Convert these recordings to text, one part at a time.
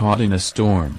caught in a storm.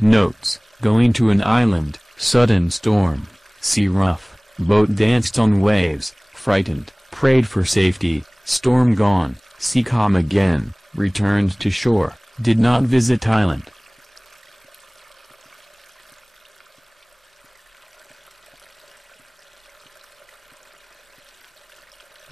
Notes, going to an island, sudden storm, sea rough, boat danced on waves, frightened, prayed for safety, storm gone, sea calm again, returned to shore, did not visit island.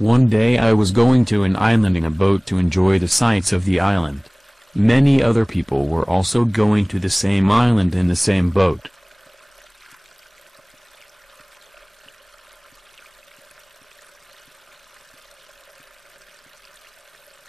One day I was going to an island in a boat to enjoy the sights of the island. Many other people were also going to the same island in the same boat.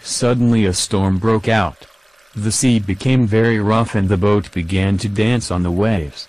Suddenly a storm broke out. The sea became very rough and the boat began to dance on the waves.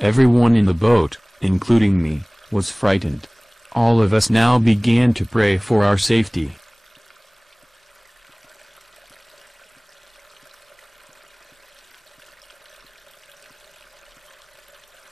Everyone in the boat, including me, was frightened. All of us now began to pray for our safety.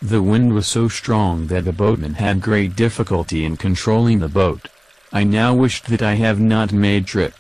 The wind was so strong that the boatman had great difficulty in controlling the boat. I now wished that I have not made trip.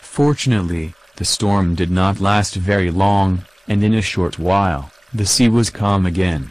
Fortunately, the storm did not last very long, and in a short while, the sea was calm again.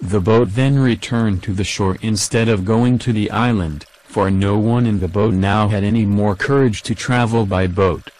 The boat then returned to the shore instead of going to the island, for no one in the boat now had any more courage to travel by boat.